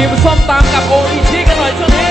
ชิมส้มตำกับโออิชิกันหน่อยช่วงนี้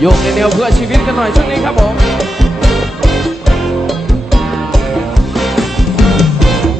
โยกในแนวเพื่อชีวิตกันหน่อยช่วงนี้ครับผม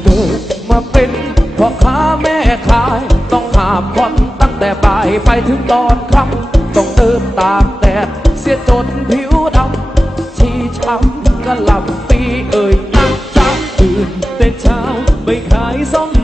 เกิดมาเป็นพ่อค้าแม่ขาย ต้องหาบอนตั้งแต่บ่ายไปถึงตอนค่ำต้องเดินตากแดดเสียจนผิวดำชีช้ำกะหล่ำปี เอ่ยนักจับตื่นแต่เช้าไปขายส้ม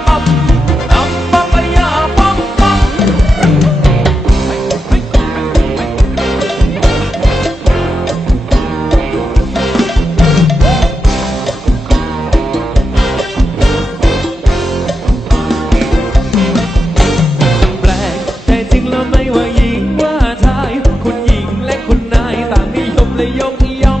และยกย่อง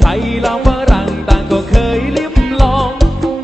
ไทยเราฝรั่งต่างก็เคยลิ้มลอง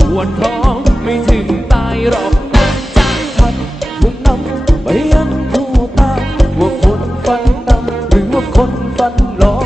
ปวดท้องไม่ถึงตายหรอกนะจ๊ะทัดคุณนำไปยังผู้ตาว่าคนฟันดำหรือว่าคนฟันหลอ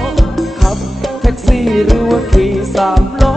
ขับแท็กซี่หรือว่าขี่สามล้อ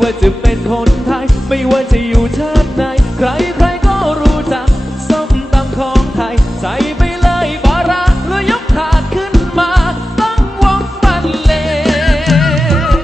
ว่าจะเป็นคนไทย ไม่ว่าจะอยู่ชาติไหน ใครใครก็รู้จักส้มตำของไทย ใส่ไปเลยปลาร้าแล้วยกถาดขึ้นมาตั้งวงบรรเลง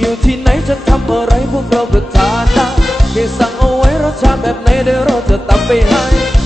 อยู่ที่ไหนจะทำอะไรพวกเราก็ทานได้เพีสั่งเอาไว้รสชาติแบบไหนเดี๋ยวเราจะตำไปให้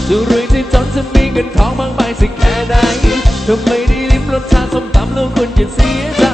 จะรวยจะจนจะมีเงินทองมากมายสักแค่ไหนถ้าไม่ได้ลิ้มรสชาติส้มตำแล้วคุณจะเสียใจ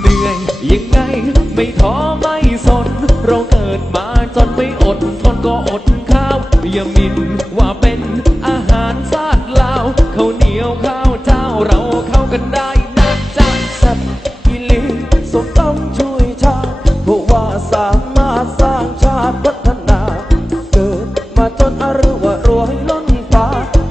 เหนื่อยยังไงไม่ท้อไม่สน เราเกิดมาจนไม่อดทนก็อดข้าวอย่าหมินว่าเป็นอาหาร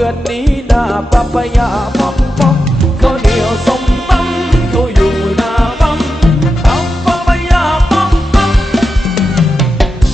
ื่อหนี้หน้าปะปะยาป๊อปป๊อปข้าวเหนียวส้มตำเขาอยู่หน้าปั๊มตำปะปะยาป๊อปป๊อป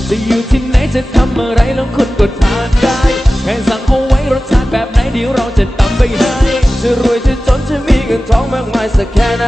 จะอยู่ที่ไหนจะทำอะไรแล้วคุณก็ทานได้แค่สั่งเอาไว้รสชาติแบบไหนเดี๋ยวเราจะตำไปให้จะรวยจะจนจะมีเงินทองมากมายสักแค่ไหน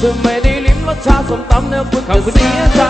จะไม่ได้ลิ้มรสชาติส้มตำเนี่ยคุณจะเสียใจ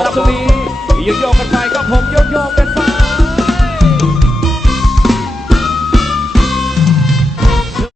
ครันย้โยกโยกกันไปก็ผมโยกโยกกันไป